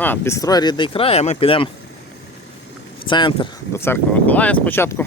А, підстрой рідний край, а ми підемо в центр до церкви Миколая спочатку,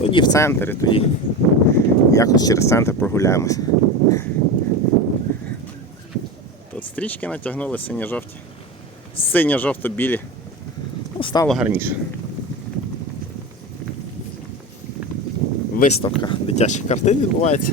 тоді в центр і тоді якось через центр прогуляємось. Тут стрічки натягнули синьо-жовті. Синьо-жовто-білі. Ну, стало гарніше. Виставка дитячих картин відбувається.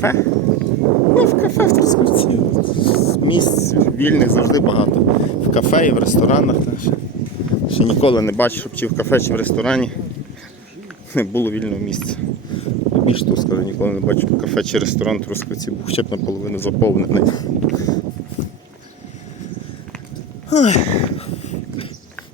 Кафе? Ну, в кафе в Трускавці. Місць вільних завжди багато. В кафе і в ресторанах. Ще, ще ніколи не бачив, щоб чи в кафе, чи в ресторані не було вільного місця. Більш того скажу, ніколи не бачив кафе чи ресторан Трускавці був хоча б наполовину заповнений.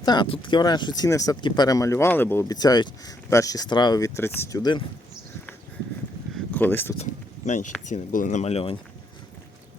Так, тут таке враження, що ціни все-таки перемалювали, бо обіцяють перші страви від 31. Колись тут менші ціни були намальовані.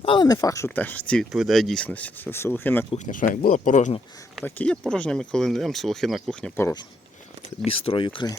Але не факт, що теж ці відповідають дійсності. Це Солохина кухня, що як була порожня, так і є порожніми, коли не йдемо, Солохина кухня порожня. Це бістрой України.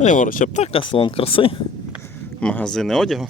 Ліворуч аптека, салон краси, магазини одягу.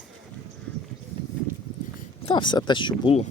Все те, що було.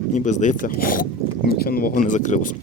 Ніби здається, нічого нового не закрилося.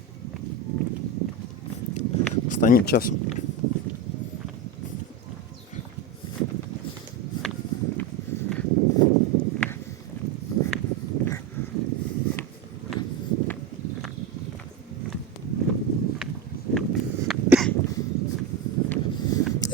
Останнім часом.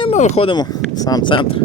І ми виходимо в сам центр.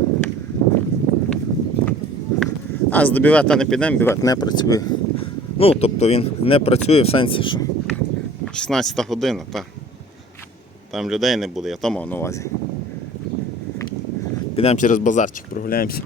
А з не підемо, бівет не працює. Ну, тобто він не працює в сенсі, що 16 година, та. там людей не буде, я то мав на увазі. Підемо через базарчик, прогуляємося.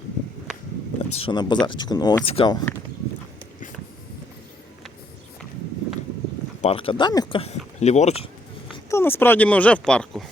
Подивимося, що на базарчику нового цікаво. Парк Адамівка, ліворуч. Та насправді ми вже в парку.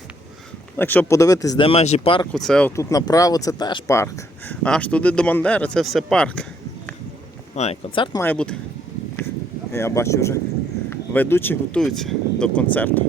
Якщо подивитись, де межі парку, це отут направо це теж парк. Аж туди до Бандери це все парк. А, і концерт має бути. Я бачу вже ведучі готуються до концерту,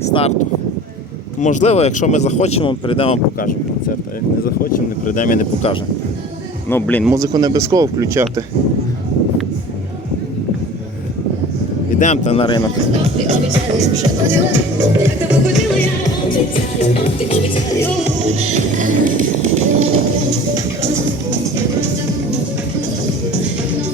старту. Можливо, якщо ми захочемо, прийдемо покажемо концерт. А як не захочемо, не прийдемо і не покажемо. Ну блін, музику не обов'язково включати. Йдемо на ринок.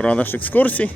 Продаж екскурсій.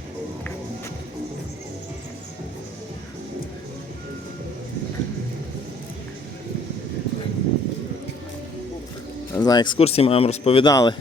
За екскурсії ми вам розповідали,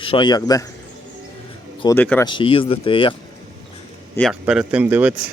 що як де, куди краще їздити, як, як перед тим дивитися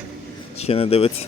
чи не дивитися.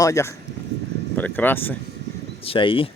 Одяг, прикраси, чаї.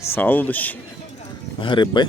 Солодощі, гриби,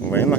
вина.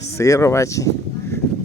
Сир овечий,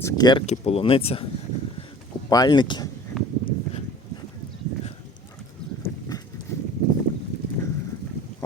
цукерки, полуниця, купальники.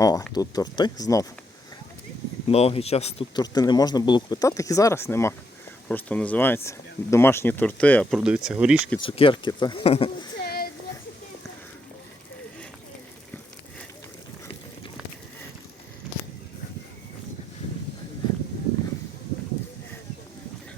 О, тут торти знов. Довгий час тут торти не можна було купити, так і зараз нема. просто називається. Домашні торти, а продаються горішки, цукерки. Та.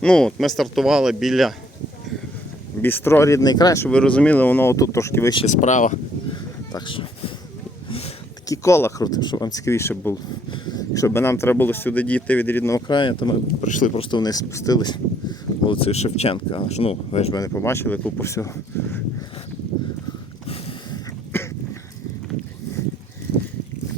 Ну, от ми стартували біля бістро рідний край, щоб ви розуміли, воно тут трошки вище справа. Так що такі кола крутимо, щоб вам цікавіше було. Щоб нам треба було сюди дійти від рідного краю, то ми прийшли просто вниз спустились вулицею Шевченка. Аж, ну, ви ж мене побачили купу всього.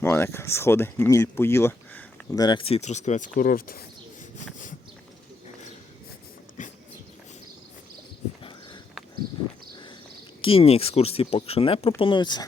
Вон як сходи, міль поїла в дирекції Трускавець курорт. Кінні екскурсії поки що не пропонуються,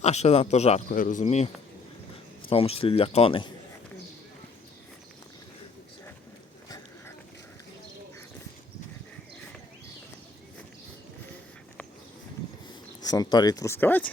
а ще надто жарко, я розумію, в тому числі для коней. Санторій Трускавець.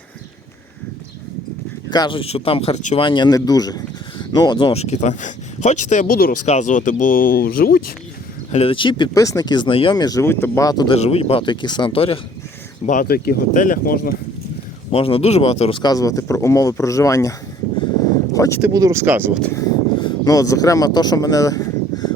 Кажуть, що там харчування не дуже. Ну, от, знову ж таки, хочете, я буду розказувати, бо живуть глядачі, підписники, знайомі, живуть багато де живуть, багато яких санаторіях, багато яких готелях можна, можна дуже багато розказувати про умови проживання. Хочете, буду розказувати. Ну, от, зокрема, то, що мене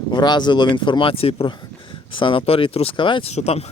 вразило в інформації про санаторій Трускавець, що там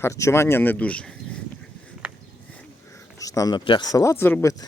харчування не дуже. Що там напряг салат зробити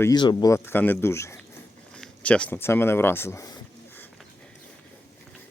що їжа була така не дуже. Чесно, це мене вразило.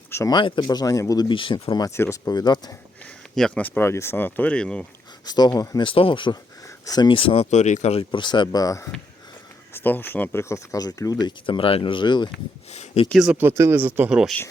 Якщо маєте бажання, буду більше інформації розповідати, як насправді в санаторії. Ну, з того, не з того, що самі санаторії кажуть про себе, а з того, що, наприклад, кажуть люди, які там реально жили, які заплатили за то гроші,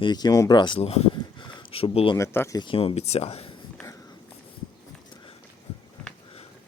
яким образливо, що було не так, як їм обіцяли.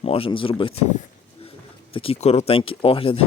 Можемо зробити такі коротенькі огляди.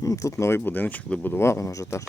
Ну, тут новий будиночок добудували, ми вже так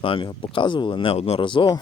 там його показували неодноразово.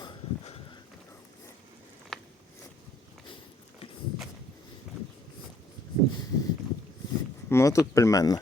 Ну а тут пельменна.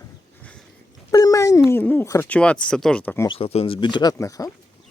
Пельменні, ну, харчуватися теж так можна сказати, з бюджетних, а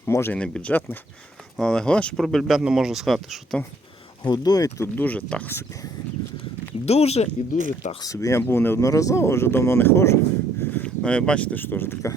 може і не бюджетних. Але головне, що про бюджетну можу сказати, що там годують тут дуже так собі. Дуже і дуже так собі. Я був неодноразово, вже давно не ходжу. Ну, ви бачите, що вже така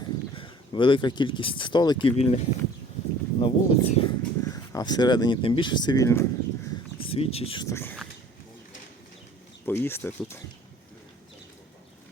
велика кількість столиків вільних на вулиці, а всередині тим більше все вільно. Свідчить, що так поїсти тут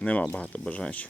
нема багато бажаючих.